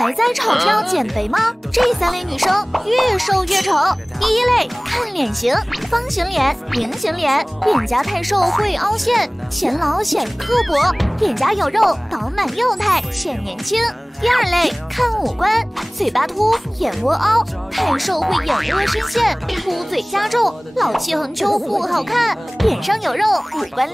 还在吵着要减肥吗？这三类女生越瘦越丑。第一类，看脸型，方形脸、菱形脸，脸颊太瘦会凹陷，显老显刻薄；脸颊有肉，饱满幼态，显年轻。第二类，看五官，嘴巴凸，眼窝凹，太瘦会眼窝深陷，凸嘴加重，老气横秋不好看；脸上有肉，五官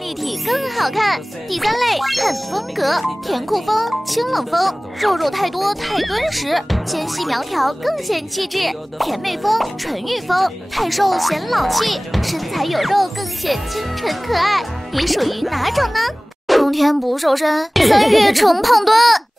立体更好看。第三类，看风格，甜酷风，清冷风，肉肉太多太敦实，纤细苗条更显气质；甜美风，纯欲风，太瘦显老气，身材有肉更显清纯可爱。你属于哪种呢？冬天不瘦身，三月成胖墩。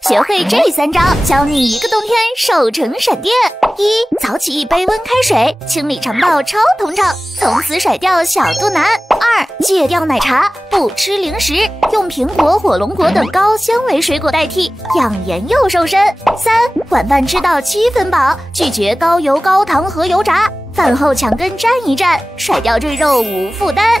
学会这三招，教你一个冬天瘦成闪电。一早起一杯温开水，清理肠道超通畅，从此甩掉小肚腩。二戒掉奶茶，不吃零食，用苹果、火龙果等高纤维水果代替，养颜又瘦身。三晚饭吃到七分饱，拒绝高油高糖和油炸，饭后墙根站一站，甩掉赘肉无负担。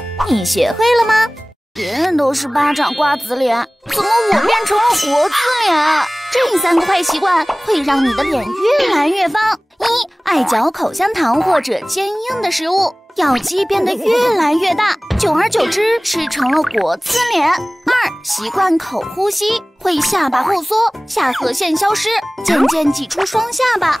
你学会了吗？别人都是巴掌瓜子脸，怎么我变成了国字脸？这三个坏习惯会让你的脸越来越方。一、爱嚼口香糖或者坚硬的食物，咬肌变得越来越大，久而久之吃成了国字脸。二、习惯口呼吸，会下巴后缩，下颌线消失，渐渐挤出双下巴，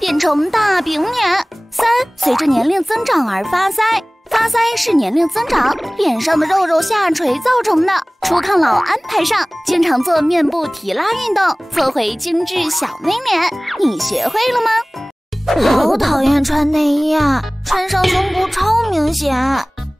变成大饼脸。三、随着年龄增长而发腮。发腮是年龄增长，脸上的肉肉下垂造成的。初抗老安排上，经常做面部提拉运动，做回精致小妹脸。你学会了吗？好讨厌穿内衣啊，穿上胸部超明显。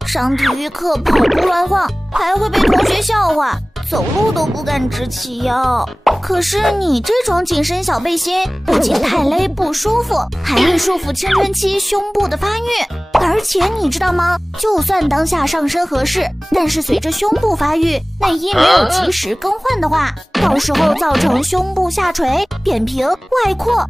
上体育课跑步乱晃，还会被同学笑话，走路都不敢直起腰。可是你这种紧身小背心不仅太勒不舒服，还会束缚青春期胸部的发育。而且你知道吗？就算当下上身合适，但是随着胸部发育，内衣没有及时更换的话，到时候造成胸部下垂、扁平、外扩，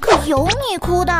可有你哭的。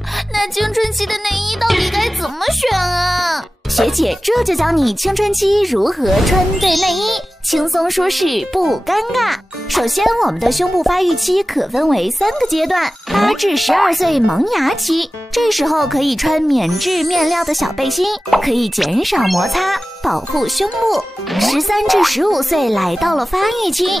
那青春期的内衣到底该怎么选啊？学姐这就教你青春期如何穿对内衣，轻松舒适不尴尬。首先，我们的胸部发育期可分为三个阶段：八至十二岁萌芽期，这时候可以穿棉质面料的小背心，可以减少摩擦，保护胸部；十三至十五岁来到了发育期，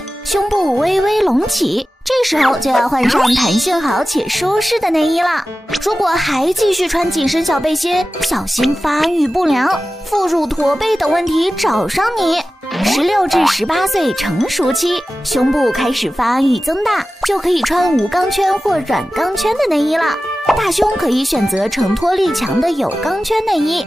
胸部微微隆起。这时候就要换上弹性好且舒适的内衣了。如果还继续穿紧身小背心，小心发育不良、副乳驼背等问题找上你。十六至十八岁成熟期，胸部开始发育增大，就可以穿无钢圈或软钢圈的内衣了。大胸可以选择承托力强的有钢圈内衣。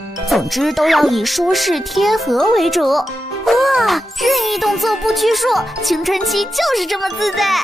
总之都要以舒适贴合为主。哇，任意动作不拘束，青春期就是这么自在。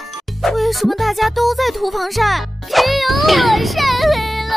为什么大家都在涂防晒，只有我晒黑了？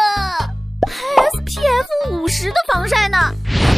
还 SPF 五十的防晒呢？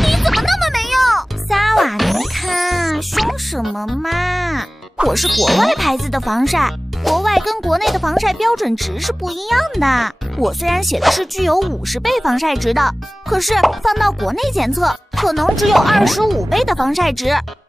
你怎么那么没用？萨瓦尼卡，凶什么嘛？我是国外牌子的防晒，国外跟国内的防晒标准值是不一样的。我虽然写的是具有五十倍防晒值的，可是放到国内检测，可能只有二十五倍的防晒值。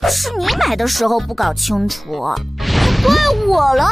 是你买的时候不搞清楚，怪我喽。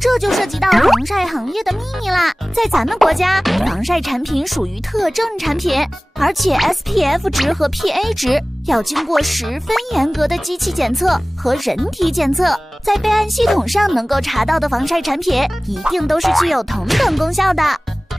这就涉及到防晒行业的秘密啦。在咱们国家，防晒产品属于特证产品，而且 SPF 值和 PA 值要经过十分严格的机器检测和人体检测，在备案系统上能够查到的防晒产品，一定都是具有同等功效的。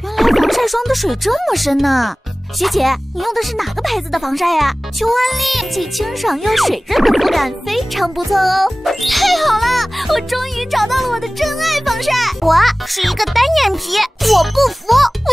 原来防晒霜的水这么深呢。学姐，你用的是哪个牌子的防晒呀？求安利，既清爽又水润的肤感非常不错哦。太好了，我终于找到了我的真爱防晒。我是一个单眼皮，我不服，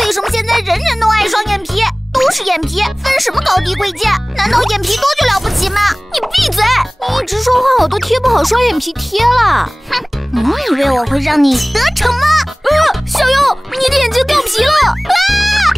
为什么现在人人都爱双眼皮？都是眼皮，分什么高低贵贱？难道眼皮多就了不起吗？你闭嘴！你一直说话，我都贴不好双眼皮贴了。哼，你以为我会让你得逞吗？啊，小优，你的眼睛掉皮了！啊，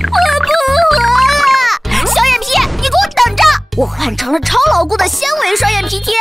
我不我换成了超牢固的纤维双眼皮贴。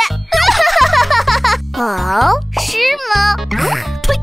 哦，是吗？呸！啊，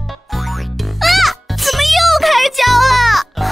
怎么又开胶了？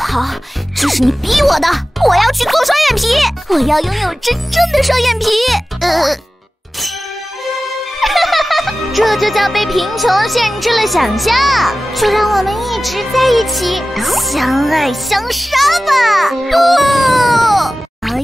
好，这是你逼我的！我要去做双眼皮，我要拥有真正的双眼皮。呃。这就叫被贫穷限制了想象。就让我们一直在一起，相爱相杀吧！不，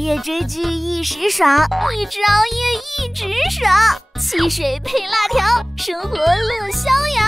夜追剧一时爽，一直熬夜一直爽。汽水配辣条，生活乐逍遥。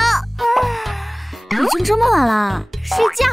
已经这么晚了，睡觉。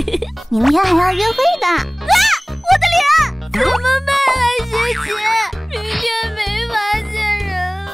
明天还要约会的。啊！我的脸，怎么办啊，学姐？明天没法见人了。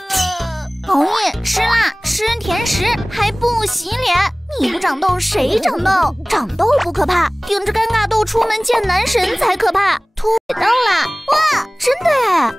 熬夜吃辣吃甜食还不洗脸，你不长痘谁长痘？长痘不可怕，顶着尴尬痘出门见男神才可怕。秃到了，哇，真的哎！哇，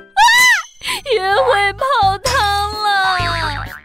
约会泡汤了。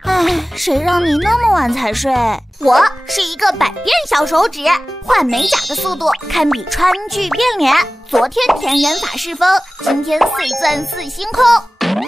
哎，谁让你那么晚才睡？我是一个百变小手指，换美甲的速度堪比川剧变脸。昨天田园法式风，今天碎钻似星空。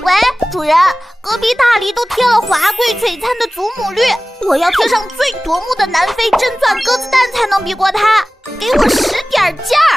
喂，主人，隔壁大梨都贴了华贵璀璨的祖母绿，我要贴上最夺目的南非真钻鸽子蛋才能比过它。给我使点劲儿，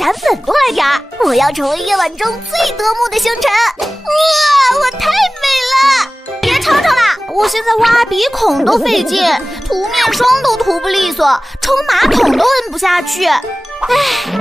闪粉多来点儿，我要成为夜晚中最夺目的星辰。哇，我太美了！别吵吵了，我现在挖鼻孔都费劲，涂面霜都涂不利索，冲马桶都摁不下去。唉，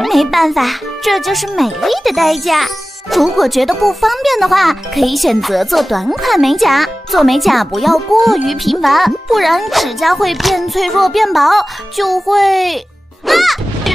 没办法，这就是美丽的代价。如果觉得不方便的话，可以选择做短款美甲。做美甲不要过于频繁，不然指甲会变脆弱变薄，就会啊！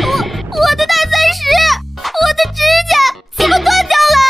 我我的大钻石，我的指甲怎么断掉了？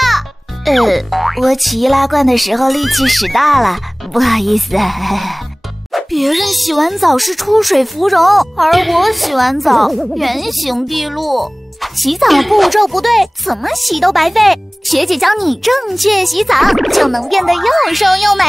呃，我起易拉罐的时候力气使大了，不好意思。别人洗完澡是出水芙蓉，而我洗完澡原形毕露。洗澡步骤不对，怎么洗都白费。学姐教你正确洗澡，就能变得又瘦又美。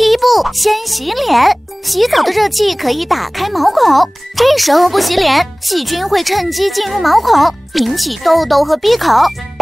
第一步，先洗脸。洗澡的热气可以打开毛孔，这时候不洗脸，细菌会趁机进入毛孔，引起痘痘和闭口。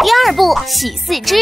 第二步，洗四肢，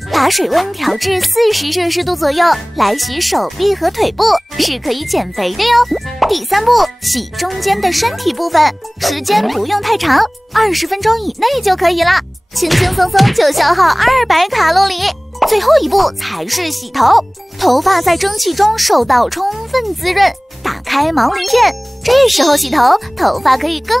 把水温调至四十摄氏度左右来洗手臂和腿部，是可以减肥的哟。第三步，洗中间的身体部分，时间不用太长，二十分钟以内就可以了，轻轻松松就消耗二百卡路里。最后一步才是洗头，头发在蒸汽中受到充分滋润，打开毛鳞片，这时候洗头，头发可以更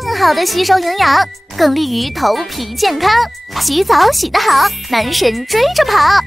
好的吸收营养，更利于头皮健康。洗澡洗得好，男神追着跑。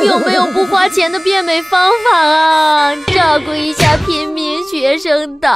有没有不花钱的变美方法啊？照顾一下平民学生党。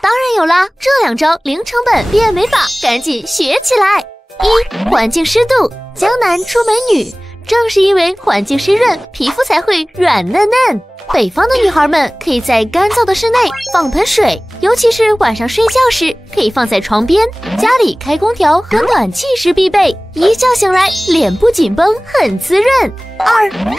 当然有啦，这两招零成本变美法，赶紧学起来。一、环境湿度，江南出美女。正是因为环境湿润，皮肤才会软嫩嫩。北方的女孩们可以在干燥的室内放盆水，尤其是晚上睡觉时，可以放在床边。家里开空调和暖气时必备，一觉醒来脸部紧绷，很滋润。二，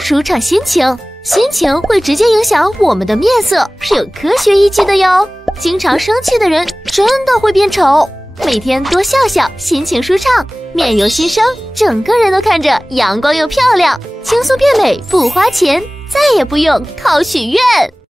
舒畅心情，心情会直接影响我们的面色，是有科学依据的哟。经常生气的人真的会变丑。每天多笑笑，心情舒畅，面由心生，整个人都看着阳光又漂亮，轻松变美不花钱，再也不用靠许愿。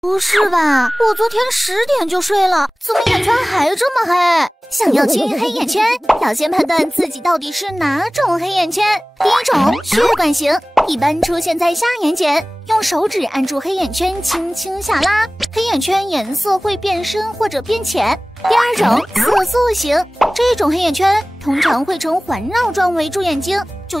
不是吧？我昨天十点就睡了，怎么眼圈还这么黑？想要治愈黑眼圈，要先判断自己到底是哪种黑眼圈。第一种，血管型，一般出现在下眼睑，用手指按住黑眼圈，轻轻下拉，黑眼圈颜色会变深或者变浅。第二种色素型，这种黑眼圈通常会呈环绕状围住眼睛，就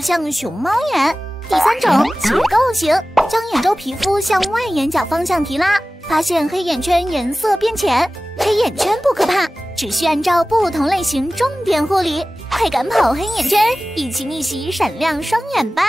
像熊猫眼。第三种结构型，将眼周皮肤向外眼角方向提拉，发现黑眼圈颜色变浅。黑眼圈不可怕，只需按照不同类型重点护理，快赶跑黑眼圈，一起逆袭闪亮双眼吧！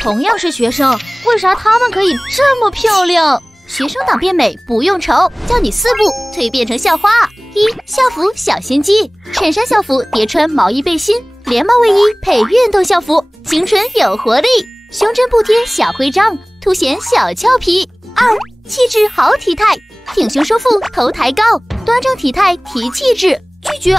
同样是学生，为啥他们可以这么漂亮？学生党变美不用愁，教你四步蜕变成校花。一校服小心机，衬衫校服叠穿毛衣背心，连帽卫衣配运动校服，青春有活力。胸针不贴小徽章，凸显小俏皮。二气质好体态，挺胸收腹，头抬高，端正体态提气质，拒绝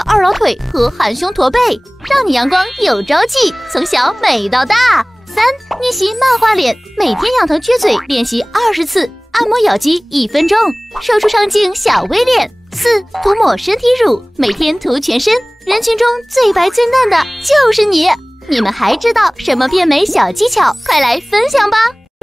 二郎腿和含胸驼背，让你阳光有朝气，从小美到大。三逆袭漫画脸，每天仰头撅嘴练习二十次。按摩咬肌一分钟，瘦出上镜小 V 脸。四涂抹身体乳，每天涂全身，人群中最白最嫩的就是你。你们还知道什么变美小技巧？快来分享吧！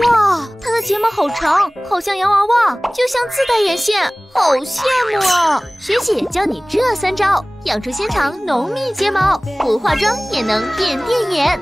哇，她的睫毛好长，好像洋娃娃，就像自带眼线，好羡慕啊！学姐教你这三招，养出纤长浓密睫毛，不化妆也能变电眼。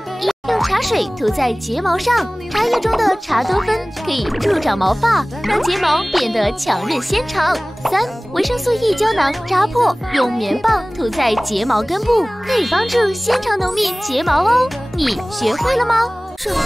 用茶水涂在睫毛上，茶叶中的茶多酚可以助长毛发，让睫毛变得强韧纤长。三维生素 E 胶囊扎破，用棉棒涂在睫毛根部，可以帮助纤长浓密睫毛哦。你学会了吗？真的。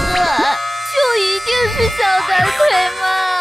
就一定是小短腿吗？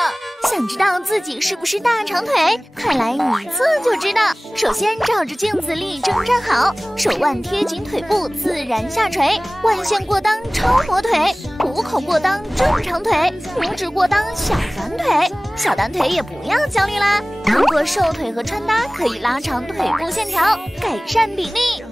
想知道自己是不是大长腿？快来一测就知道。首先照着镜子立正站好，手腕贴紧腿部，自然下垂；腕线过裆超模腿，虎口过裆正常腿，拇指过裆小短腿。小短腿也不要焦虑啦，通过瘦腿和穿搭可以拉长腿部线条，改善比例。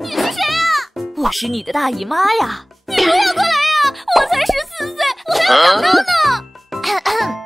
你是谁啊？我是你的大姨妈呀。你不要过来呀！我才十四岁，我还要长高呢。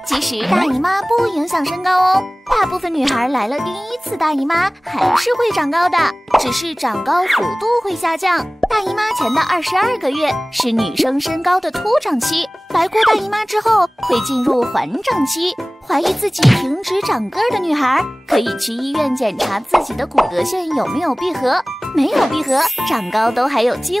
其实大姨妈不影响身高哦，大部分女孩来了第一次大姨妈还是会长高的，只是长高幅度会下降。大姨妈前的二十二个月是女生身高的突长期，来过大姨妈之后会进入缓长期。怀疑自己停止长个的女孩，可以去医院检查自己的骨骼线有没有闭合，没有闭合，长高都还有机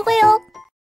会哦。